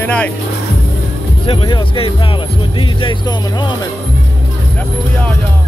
right. Temple Hill Skate Palace with DJ Storm and Harmon. That's where we are, y'all.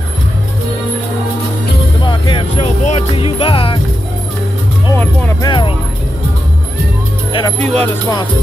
Marc CAM Show brought to you by On Point Apparel and a few other sponsors.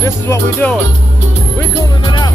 This is what we're doing. We're cooling it out.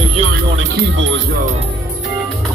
On the keyboards, y'all.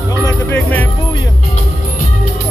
Don't let the big man fool you.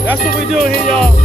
That's what we do here, y'all.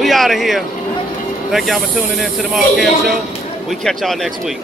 We out of here. Thank y'all for tuning in to the Marc CAM Show. We catch y'all next week.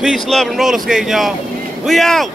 Peace, love, and roller skating, y'all. We out.